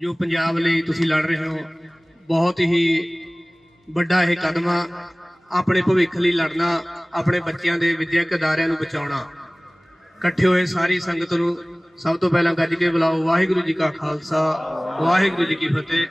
ਜੋ ਪੰਜਾਬ ਲਈ ਤੁਸੀਂ ਲੜ ਰਹੇ ਹੋ, ਬਹੁਤ ਹੀ ਵੱਡਾ ਇਹ ਕਦਮ ਆ, ਆਪਣੇ ਭਵਿੱਖ ਲਈ ਲੜਨਾ, ਆਪਣੇ ਬੱਚਿਆਂ ਦੇ ਵਿਦਿਅਕ ਅਦਾਰਿਆਂ ਨੂੰ ਬਚਾਉਣਾ। ਇਕੱਠੇ ਹੋਏ ਸਾਰੀ ਸੰਗਤ ਨੂੰ ਸਭ ਤੋਂ ਪਹਿਲਾਂ ਗੱਜ ਕੇ ਬੁਲਾਓ, ਵਾਹਿਗੁਰੂ ਜੀ ਕਾ ਖਾਲਸਾ, ਵਾਹਿਗੁਰੂ ਜੀ ਕੀ ਫਤਿਹ।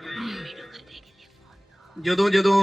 ਜਦੋਂ ਜਦੋਂ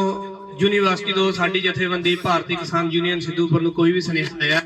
ਯੂਨੀਵਰਸਿਟੀ ਤੋਂ ਸਾਡੀ ਜਥੇਬੰਦੀ ਭਾਰਤੀ ਕਿਸਾਨ ਯੂਨੀਅਨ ਸਿੱਧੂਪੁਰ ਨੂੰ ਕੋਈ ਵੀ ਸੁਨੇਹਾ ਆਇਆ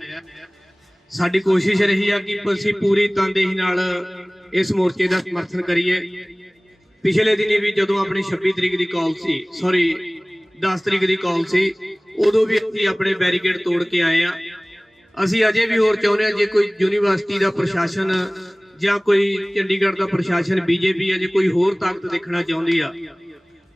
ਸਾਡੀ ਕੋਸ਼ਿਸ਼ ਰਹੀ ਆ ਕਿ ਅਸੀਂ ਪੂਰੀ ਤਨਦੇਹੀ ਨਾਲ ਇਸ ਮੋਰਚੇ ਦਾ ਸਮਰਥਨ ਕਰੀਏ। ਪਿਛਲੇ ਦਿਨੀ ਵੀ ਜਦੋਂ ਆਪਣੀ 26 ਤਰੀਕ ਦੀ ਕਾਲ ਸੀ ਸੌਰੀ 10 ਤਰੀਕ ਦੀ ਕਾਲ ਸੀ, ਉਦੋਂ ਵੀ ਅਸੀਂ ਆਪਣੇ ਬੈਰੀਕੇਡ ਤੋੜ ਕੇ ਆਏ ਆ ਅਸੀਂ ਅਜੇ ਵੀ ਹੋਰ ਚਾਹੁੰਦੇ ਆ ਜੇ ਕੋਈ ਯੂਨੀਵਰਸਿਟੀ ਦਾ ਪ੍ਰਸ਼ਾਸਨ ਜਾਂ ਕੋਈ ਚੰਡੀਗੜ੍ਹ ਦਾ ਪ੍ਰਸ਼ਾਸਨ, ਬੀਜੇਪੀ ਅਜੇ ਕੋਈ ਹੋਰ ਤਾਕਤ ਦੇਖਣਾ ਚਾਹੁੰਦੀ ਆ,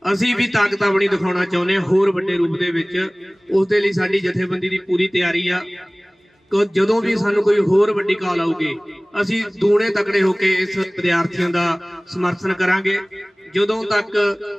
ਅਸੀਂ ਵੀ ਤਾਕਤ ਆਪਣੀ ਦਿਖਾਉਣਾ ਚਾਹੁੰਦੇ ਹਾਂ ਹੋਰ ਵੱਡੇ ਰੂਪ ਦੇ ਵਿੱਚ। ਉਸ ਦੇ ਲਈ ਸਾਡੀ ਜਥੇਬੰਦੀ ਦੀ ਪੂਰੀ ਤਿਆਰੀ ਆ। ਕਿ ਜਦੋਂ ਵੀ ਸਾਨੂੰ ਕੋਈ ਹੋਰ ਵੱਡੀ ਕਾਲ ਆਊਗੀ, ਅਸੀਂ ਦੂਣੇ ਤਕੜੇ ਹੋ ਕੇ ਇਸ ਵਿਦਿਆਰਥੀਆਂ ਦਾ ਸਮਰਥਨ ਕਰਾਂਗੇ। ਜਦੋਂ ਤੱਕ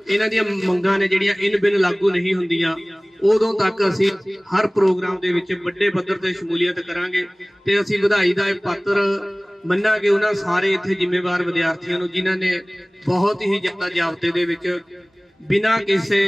ਇਹਨਾਂ ਦੀਆਂ ਮੰਗਾਂ ਨੇ ਜਿਹੜੀਆਂ ਇਨ ਬਿਨ ਲਾਗੂ ਨਹੀਂ ਹੁੰਦੀਆਂ, ਉਦੋਂ ਤੱਕ ਅਸੀਂ ਹਰ ਪ੍ਰੋਗਰਾਮ ਦੇ ਵਿੱਚ ਵੱਡੇ ਪੱਧਰ ਤੇ ਸ਼ਮੂਲੀਅਤ ਕਰਾਂਗੇ ਤੇ ਅਸੀਂ ਵਧਾਈ ਦਾ ਇਹ ਪਾਤਰ ਮੰਨਾਂਗੇ ਉਹਨਾਂ ਸਾਰੇ ਇੱਥੇ ਜ਼ਿੰਮੇਵਾਰ ਵਿਦਿਆਰਥੀਆਂ ਨੂੰ, ਜਿਨ੍ਹਾਂ ਨੇ ਬਹੁਤ ਹੀ ਜ਼ਿਆਦਾ ਜਾਬਤੇ ਦੇ ਵਿੱਚ ਬਿਨਾਂ ਕਿਸੇ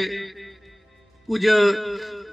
ਕੁਝ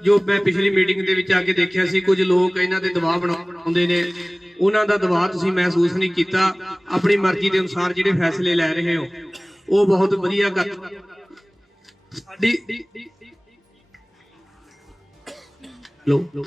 ਜੋ ਮੈਂ ਪਿਛਲੀ ਮੀਟਿੰਗ ਦੇ ਵਿੱਚ ਆ ਕੇ ਦੇਖਿਆ ਸੀ, ਕੁਝ ਲੋਕ ਇਹਨਾਂ ਤੇ ਦਬਾਅ ਬਣਾਉਂਦੇ ਨੇ। ਉਹਨਾਂ ਦਾ ਦਬਾਅ ਤੁਸੀਂ ਮਹਿਸੂਸ ਨਹੀਂ ਕੀਤਾ। ਆਪਣੀ ਮਰਜ਼ੀ ਦੇ ਅਨੁਸਾਰ ਜਿਹੜੇ ਫੈਸਲੇ ਲੈ ਰਹੇ ਹੋ, ਉਹ ਬਹੁਤ ਵਧੀਆ ਗੱਲ। ਸਾਡੀ ਲੋ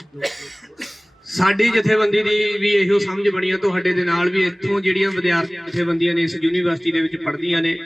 ਸਾਡੀ ਜਥੇਬੰਦੀ ਦੀ ਵੀ ਇਹੋ ਸਮਝ ਬਣੀ ਆ। ਤੁਹਾਡੇ ਦੇ ਨਾਲ ਵੀ ਇੱਥੋਂ ਜਿਹੜੀਆਂ ਵਿਦਿਆਰਥੀ ਜਥੇਬੰਦੀਆਂ ਨੇ ਇਸ ਯੂਨੀਵਰਸਿਟੀ ਦੇ ਵਿੱਚ ਪੜ੍ਹਦੀਆਂ ਨੇ,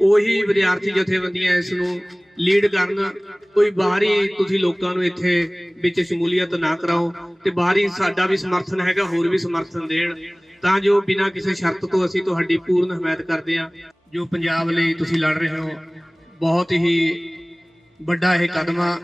ਉਹੀ ਵਿਦਿਆਰਥੀ ਜਥੇਬੰਦੀਆਂ ਇਸ ਨੂੰ ਲੀਡ ਕਰਨ ਕੋਈ ਬਾਹਰੀ ਤੁਸੀਂ ਲੋਕਾਂ ਨੂੰ ਇੱਥੇ ਵਿੱਚ ਸ਼ਮੂਲੀਅਤ ਨਾ ਕਰਾਓ ਤੇ ਬਾਹਰੀ ਸਾਡਾ ਵੀ ਸਮਰਥਨ ਹੈਗਾ, ਹੋਰ ਵੀ ਸਮਰਥਨ ਦੇਣ। ਤਾਂ ਜੋ ਬਿਨਾਂ ਕਿਸੇ ਸ਼ਰਤ ਤੋਂ ਅਸੀਂ ਤੁਹਾਡੀ ਪੂਰਨ ਹਮਾਇਤ ਕਰਦੇ ਹਾਂ। ਜੋ ਪੰਜਾਬ ਲਈ ਤੁਸੀਂ ਲੜ ਰਹੇ ਹੋ, ਬਹੁਤ ਹੀ ਵੱਡਾ ਇਹ ਕਦਮ ਆ,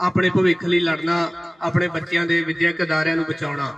ਆਪਣੇ ਭਵਿੱਖ ਲਈ ਲੜਨਾ, ਆਪਣੇ ਬੱਚਿਆਂ ਦੇ ਵਿਦਿਅਕ ਅਦਾਰਿਆਂ ਨੂੰ ਬਚਾਉਣਾ।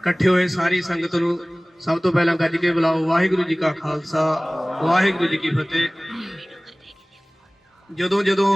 ਇਕੱਠੇ ਹੋਏ ਸਾਰੀ ਸੰਗਤ ਨੂੰ ਸਭ ਤੋਂ ਪਹਿਲਾਂ ਗੱਜ ਕੇ ਬੁਲਾਓ, ਵਾਹਿਗੁਰੂ ਜੀ ਕਾ ਖਾਲਸਾ, ਵਾਹਿਗੁਰੂ ਜੀ ਕੀ ਫਤਿਹ। ਜਦੋਂ ਜਦੋਂ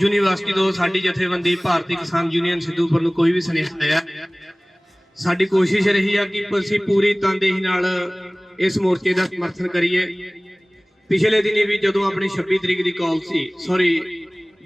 ਯੂਨੀਵਰਸਿਟੀ ਤੋਂ ਸਾਡੀ ਜਥੇਬੰਦੀ ਭਾਰਤੀ ਕਿਸਾਨ ਯੂਨੀਅਨ ਸਿੱਧੂਪੁਰ ਨੂੰ ਕੋਈ ਵੀ ਸੁਨੇਹਾ ਆਇਆ ਸਾਡੀ ਕੋਸ਼ਿਸ਼ ਰਹੀ ਆ ਕਿ ਅਸੀਂ ਪੂਰੀ ਤਨਦੇਹੀ ਨਾਲ ਇਸ ਮੋਰਚੇ ਦਾ ਸਮਰਥਨ ਕਰੀਏ। ਪਿਛਲੇ ਦਿਨੀ ਵੀ ਜਦੋਂ ਆਪਣੀ 26 ਤਰੀਕ ਦੀ ਕਾਲ ਸੀ ਸੌਰੀ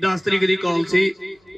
10 ਤਰੀਕ ਦੀ ਕਾਲ ਸੀ,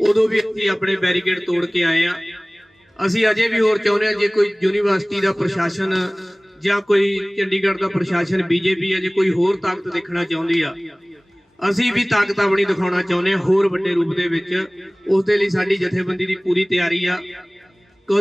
ਉਦੋਂ ਵੀ ਅਸੀਂ ਆਪਣੇ ਬੈਰੀਕੇਡ ਤੋੜ ਕੇ ਆਏ ਆ। ਅਸੀਂ ਅਜੇ ਵੀ ਹੋਰ ਚਾਹੁੰਦੇ ਆ ਜੇ ਕੋਈ ਯੂਨੀਵਰਸਿਟੀ ਦਾ ਪ੍ਰਸ਼ਾਸਨ ਜਾਂ ਕੋਈ ਚੰਡੀਗੜ੍ਹ ਦਾ ਪ੍ਰਸ਼ਾਸਨ, ਬੀਜੇਪੀ ਅਜੇ ਕੋਈ ਹੋਰ ਤਾਕਤ ਦੇਖਣਾ ਚਾਹੁੰਦੀ ਆ ਅਸੀਂ ਵੀ ਤਾਕਤ ਆਪਣੀ ਦਿਖਾਉਣਾ ਚਾਹੁੰਦੇ ਹਾਂ ਹੋਰ ਵੱਡੇ ਰੂਪ ਦੇ ਵਿੱਚ। ਉਸ ਦੇ ਲਈ ਸਾਡੀ ਜਥੇਬੰਦੀ ਦੀ ਪੂਰੀ ਤਿਆਰੀ ਆ।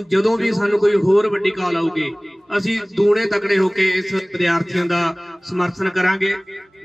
ਜਦੋਂ ਵੀ ਸਾਨੂੰ ਕੋਈ ਹੋਰ ਵੱਡੀ ਕਾਲ ਆਊਗੀ, ਅਸੀਂ ਦੂਣੇ ਤਕੜੇ ਹੋ ਕੇ ਇਸ ਵਿਦਿਆਰਥੀਆਂ ਦਾ ਸਮਰਥਨ ਕਰਾਂਗੇ।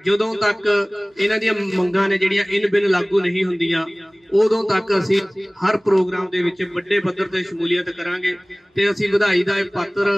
ਜਦੋਂ ਤੱਕ ਇਹਨਾਂ ਦੀਆਂ ਮੰਗਾਂ ਨੇ ਜਿਹੜੀਆਂ ਇਨ ਬਿਨ ਲਾਗੂ ਨਹੀਂ ਹੁੰਦੀਆਂ, ਉਦੋਂ ਤੱਕ ਅਸੀਂ ਹਰ ਪ੍ਰੋਗਰਾਮ ਦੇ ਵਿੱਚ ਵੱਡੇ ਪੱਧਰ ਤੇ ਸ਼ਮੂਲੀਅਤ ਕਰਾਂਗੇ ਤੇ ਅਸੀਂ ਵਧਾਈ ਦਾ ਇਹ ਪਾਤਰ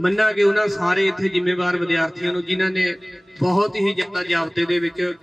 ਮੰਨਾਂਗੇ ਉਹਨਾਂ ਸਾਰੇ ਇੱਥੇ ਜ਼ਿੰਮੇਵਾਰ ਵਿਦਿਆਰਥੀਆਂ ਨੂੰ, ਜਿਨ੍ਹਾਂ ਨੇ ਬਹੁਤ ਹੀ ਜ਼ਿਆਦਾ ਜਾਬਤੇ ਦੇ ਵਿੱਚ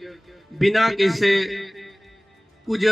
ਬਿਨਾਂ ਕਿਸੇ ਕੁਝ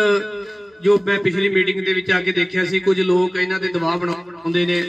ਜੋ ਮੈਂ ਪਿਛਲੀ ਮੀਟਿੰਗ ਦੇ ਵਿੱਚ ਆ ਕੇ ਦੇਖਿਆ ਸੀ, ਕੁਝ ਲੋਕ ਇਹਨਾਂ ਦੇ ਦਬਾਅ ਬਣਾਉਂਦੇ ਨੇ।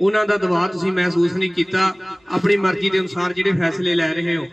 ਉਹਨਾਂ ਦਾ ਦਬਾਅ ਤੁਸੀਂ ਮਹਿਸੂਸ ਨਹੀਂ ਕੀਤਾ। ਆਪਣੀ ਮਰਜ਼ੀ ਦੇ ਅਨੁਸਾਰ ਜਿਹੜੇ ਫੈਸਲੇ ਲੈ ਰਹੇ ਹੋ,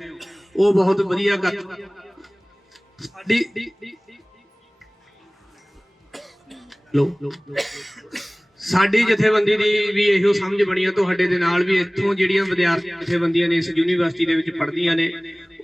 ਉਹ ਬਹੁਤ ਵਧੀਆ ਗੱਲ। ਸਾਡੀ ਲੋ ਸਾਡੀ ਜਥੇਬੰਦੀ ਦੀ ਵੀ ਇਹੋ ਸਮਝ ਬਣੀ ਆ, ਤੁਹਾਡੇ ਦੇ ਨਾਲ ਵੀ ਇੱਥੋਂ ਜਿਹੜੀਆਂ ਵਿਦਿਆਰਥੀ ਜਥੇਬੰਦੀਆਂ ਨੇ ਇਸ ਯੂਨੀਵਰਸਿਟੀ ਦੇ ਵਿੱਚ ਪੜ੍ਹਦੀਆਂ ਨੇ।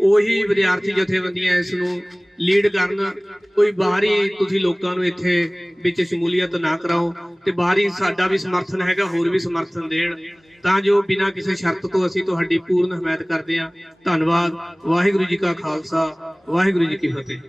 ਉਹੀ ਵਿਦਿਆਰਥੀ ਜਥੇਬੰਦੀਆਂ ਇਸ ਨੂੰ ਲੀਡ ਕਰਨ। ਕੋਈ ਬਾਹਰੀ ਤੁਸੀਂ ਲੋਕਾਂ ਨੂੰ ਇੱਥੇ ਵਿੱਚ ਸ਼ਮੂਲੀਅਤ ਨਾ ਕਰਾਓ ਤੇ ਬਾਹਰੀ ਸਾਡਾ ਵੀ ਸਮਰਥਨ ਹੈਗਾ, ਹੋਰ ਵੀ ਸਮਰਥਨ ਦੇਣ। ਤਾਂ ਜੋ ਬਿਨਾਂ ਕਿਸੇ ਸ਼ਰਤ ਤੋਂ ਅਸੀਂ ਤੁਹਾਡੀ ਪੂਰਨ ਹਮਾਇਤ ਕਰਦੇ ਹਾਂ। ਧੰਨਵਾਦ। ਵਾਹਿਗੁਰੂ ਜੀ ਕਾ ਖਾਲਸਾ। ਵਾਹਿਗੁਰੂ ਜੀ ਕੀ ਫਤਿਹ।